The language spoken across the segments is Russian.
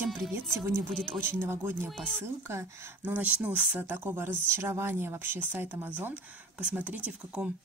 Всем привет! Сегодня будет очень новогодняя посылка, но начну с такого разочарования вообще сайт Amazon. Посмотрите, в каком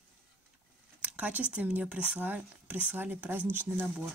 качестве мне прислали, прислали праздничный набор.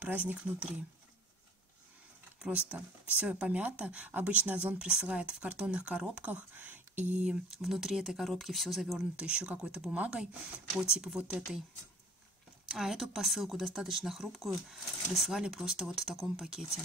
Праздник внутри. Просто все помято. Обычно Озон присылает в картонных коробках, и внутри этой коробки все завернуто еще какой-то бумагой по типу вот этой. А эту посылку, достаточно хрупкую, прислали просто вот в таком пакете.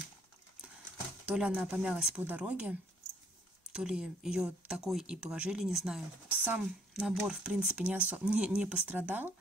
То ли она помялась по дороге, то ли ее такой и положили, не знаю. Сам набор, в принципе, не, осо... не, не пострадал.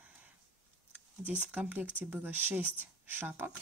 Здесь в комплекте было 6 шапок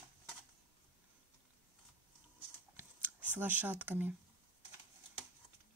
с лошадками.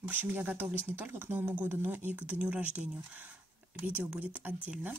В общем, я готовлюсь не только к Новому году, но и к дню рождения. Видео будет отдельно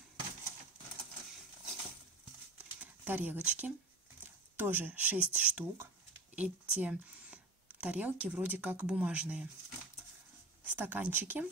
тарелочки, тоже 6 штук. Эти тарелки вроде как бумажные. Стаканчики.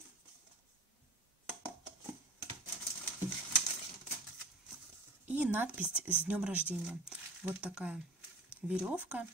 И надпись «С днем рождения». Вот такая веревка.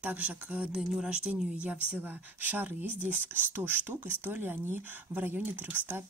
Также к дню рождения я взяла шары. Здесь 100 штук, и стоили они в районе 300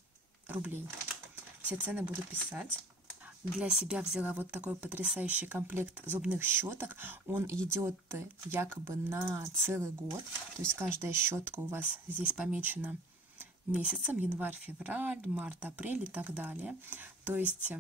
рублей. Все цены буду писать. Для себя взяла вот такой потрясающий комплект зубных щеток. Он идет якобы на целый год. То есть каждая щетка у вас здесь помечена месяцем. Январь, февраль, март, апрель и так далее. То есть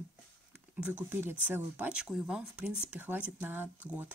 вы купили целую пачку и вам в принципе хватит на год.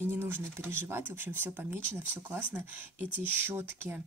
И не нужно переживать. В общем, все помечено, все классно. Эти щетки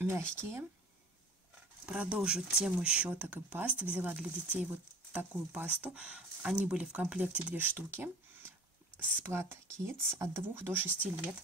мягкие Продолжу тему щеток и паст. Взяла для детей вот такую пасту. Они были в комплекте две штуки. Splat Kids от 2 до 6 лет.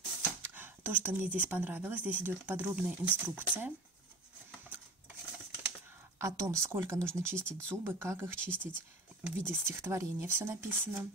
То, что мне здесь понравилось, здесь идет подробная инструкция о том, сколько нужно чистить зубы, как их чистить. В виде стихотворения все написано.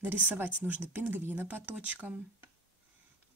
Нарисовать нужно пингвина по точкам,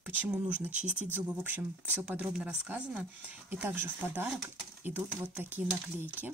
почему нужно чистить зубы. В общем, все подробно рассказано. И также в подарок идут вот такие наклейки.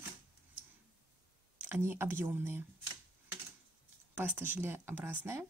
Они объемные. Паста желеобразная.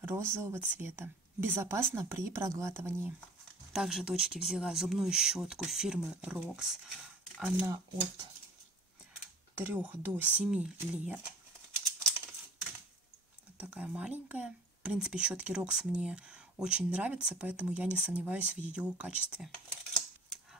розового цвета. Безопасно при проглатывании. Также дочке взяла зубную щетку фирмы Rox. Она от 3 до 7 лет такая маленькая. В принципе, щетки Rox мне очень нравятся, поэтому я не сомневаюсь в ее качестве.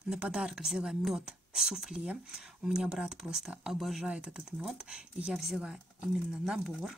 На подарок взяла мед суфле. У меня брат просто обожает этот мед. И я взяла именно набор.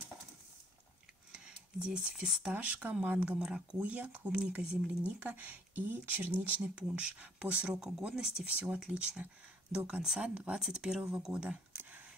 Здесь фисташка, манго, маракуйя, клубника, земляника и черничный пунш. По сроку годности все отлично. До конца 2021 года.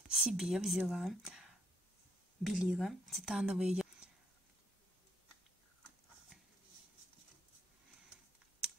Себе взяла белила титановые.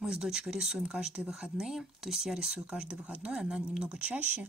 Мы с дочкой рисуем каждые выходные, то есть я рисую каждый выходной, она немного чаще.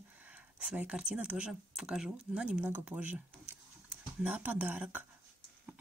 Свои картины тоже покажу, но немного позже. На подарок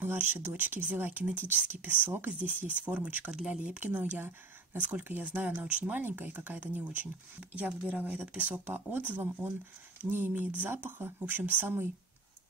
младшей дочке взяла кинетический песок. Здесь есть формочка для лепки, но я, насколько я знаю, она очень маленькая и какая-то не очень. Я выбирала этот песок по отзывам, он не имеет запаха. В общем, самый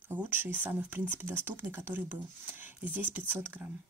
лучший и самый, в принципе, доступный, который был. Здесь 500 грамм.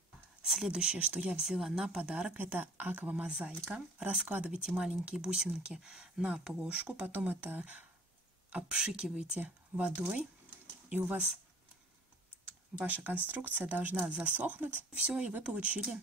Следующее, что я взяла на подарок, это аквамозаика. Раскладывайте маленькие бусинки на плошку, потом это обшикиваете водой, и у вас ваша конструкция должна засохнуть. Все, и вы получили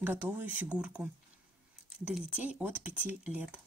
готовую фигурку для детей от 5 лет.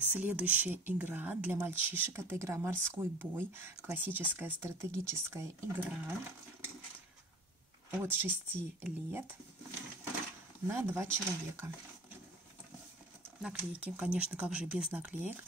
Следующая игра для мальчишек – это игра «Морской бой», классическая стратегическая игра от 6 лет на 2 человека. Наклейки, конечно, как же без наклеек.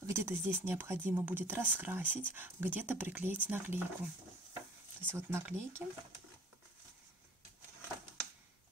Где-то здесь необходимо будет раскрасить, где-то приклеить наклейку. То есть вот наклейки.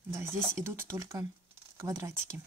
Да, здесь идут только квадратики.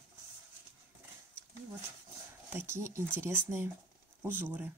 И вот такие интересные узоры.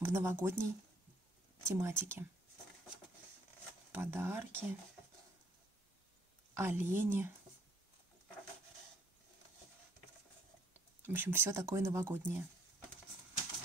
В новогодней тематике. Подарки, олени. В общем, все такое новогоднее.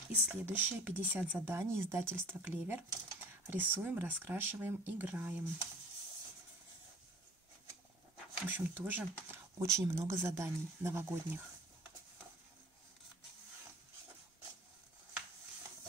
И следующее 50 заданий издательства Клевер. Рисуем, раскрашиваем, играем. В общем, тоже очень много заданий новогодних.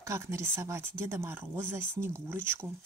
Как нарисовать Деда Мороза, Снегурочку.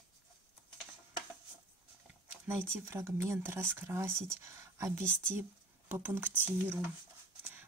Найти фрагмент, раскрасить, обвести по пунктиру,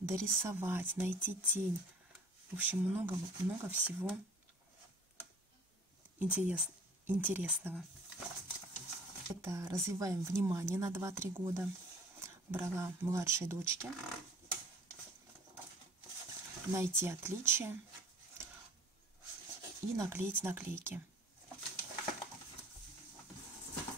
дорисовать, найти тень. В общем, много-много всего интерес, интересного. Это развиваем внимание на 2-3 года. Брала младшей дочке. Найти отличия и наклеить наклейки.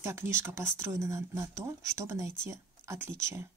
Вся книжка построена на, на то, чтобы найти отличия.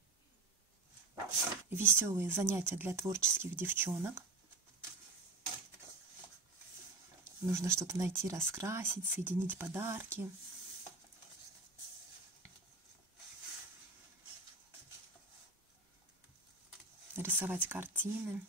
Веселые занятия для творческих девчонок. Нужно что-то найти, раскрасить, соединить подарки. Нарисовать картины.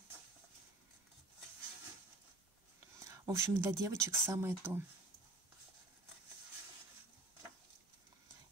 В общем, для девочек самое то.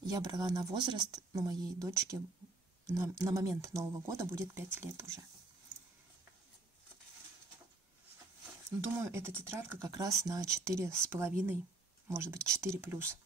Я брала на возраст, но моей дочке на, на момент Нового года будет 5 лет уже. Думаю, эта тетрадка как раз на 4,5, может быть 4 плюс.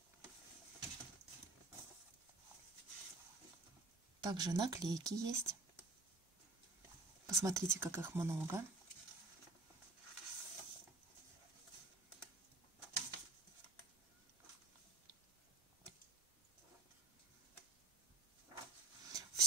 Также наклейки есть. Посмотрите, как их много.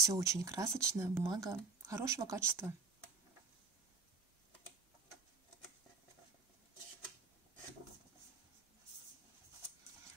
Все очень красочно, бумага хорошего качества.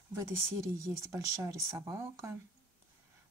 В этой серии есть большая рисовалка,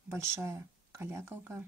большая калякалка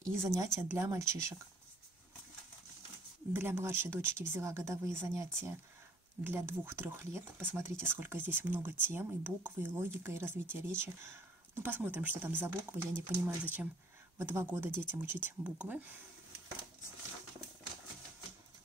и занятия для мальчишек. Для младшей дочки взяла годовые занятия для двух-трех лет. Посмотрите, сколько здесь много тем, и буквы, и логика, и развитие речи. Ну, посмотрим, что там за буквы. Я не понимаю, зачем в два года детям учить буквы.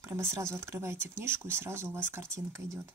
Прямо сразу открываете книжку, и сразу у вас картинка идет.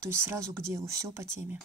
То есть сразу к делу, все по теме.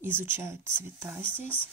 Изучают цвета здесь.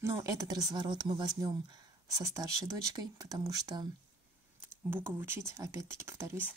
Но этот разворот мы возьмем со старшей дочкой, потому что буквы учить, опять-таки повторюсь,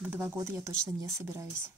в два года я точно не собираюсь.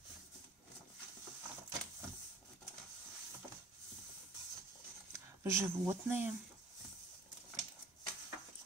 Животные.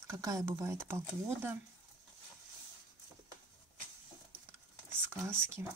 Какая бывает погода. Сказки.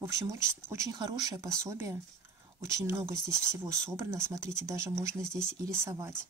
В общем, очень, очень хорошее пособие. Очень много здесь всего собрано. Смотрите, даже можно здесь и рисовать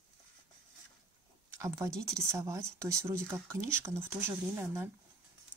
обводить, рисовать. То есть вроде как книжка, но в то же время она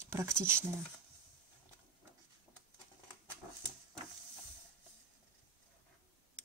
практичная.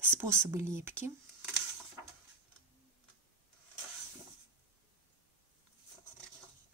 Способы лепки.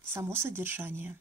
Само содержание.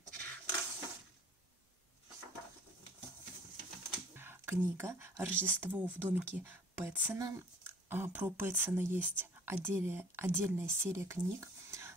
Книга «Рождество в домике Пэтсона». А, про Пэтсона есть отдельная, серия книг,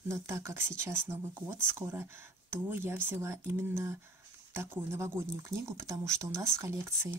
но так как сейчас Новый год скоро, то я взяла именно такую новогоднюю книгу, потому что у нас в коллекции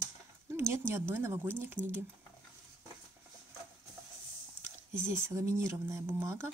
ну, нет ни одной новогодней книги. Здесь ламинированная бумага.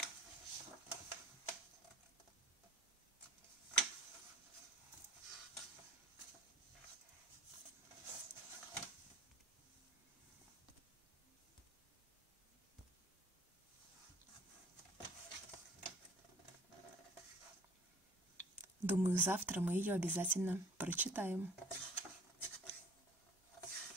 Думаю, завтра мы ее обязательно прочитаем.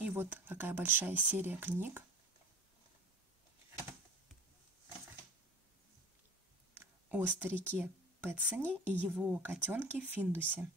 И вот какая большая серия книг. О старике Пэтсоне и его котенке Финдусе.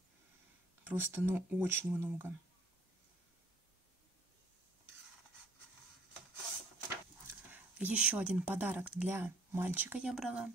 Просто, ну, очень много. Еще один подарок для мальчика я брала.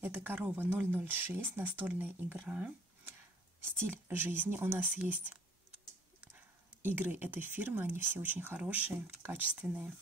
Это корова 006, настольная игра. Стиль жизни. У нас есть игры этой фирмы, они все очень хорошие, качественные.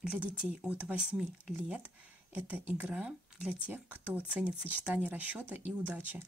Для детей от 8 лет это игра для тех, кто ценит сочетание расчета и удачи.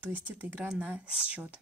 То есть это игра на счет.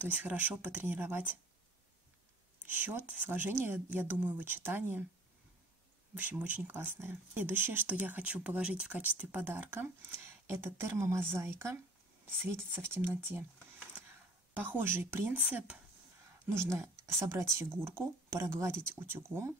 То есть хорошо потренировать счет, сложение, я думаю, вычитание. В общем, очень классная. Следующее, что я хочу положить в качестве подарка, это термомозаика. Светится в темноте. Похожий принцип. Нужно собрать фигурку, прогладить утюгом,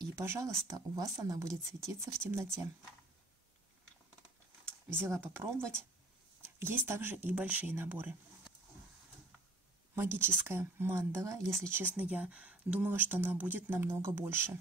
и, пожалуйста, у вас она будет светиться в темноте. Взяла попробовать. Есть также и большие наборы. Магическая мандала. Если честно, я думала, что она будет намного больше.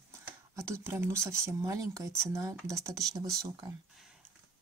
А тут прям ну совсем маленькая, цена достаточно высокая.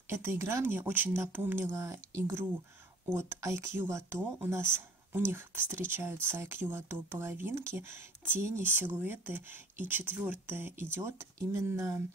Эта игра мне очень напомнила игру от IQ Lotto. У нас у них встречаются IQ Lotto половинки, тени, силуэты. И четвертое идет именно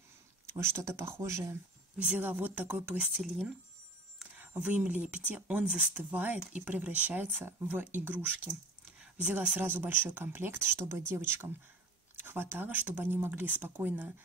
вот что-то похожее. Взяла вот такой пластилин. Вы им лепите, он застывает и превращается в игрушки. Взяла сразу большой комплект, чтобы девочкам хватало, чтобы они могли спокойно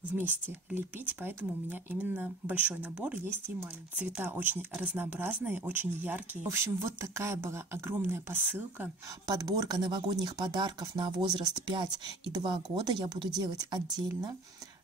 вместе лепить, поэтому у меня именно большой набор есть и маленький. Цвета очень разнообразные, очень яркие. В общем, вот такая была огромная посылка. Подборка новогодних подарков на возраст 5 и 2 года я буду делать отдельно,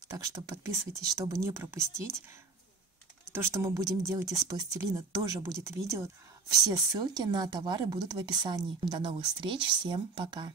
так что подписывайтесь, чтобы не пропустить. То, что мы будем делать из пластилина, тоже будет видео. Все ссылки на товары будут в описании. До новых встреч, всем пока!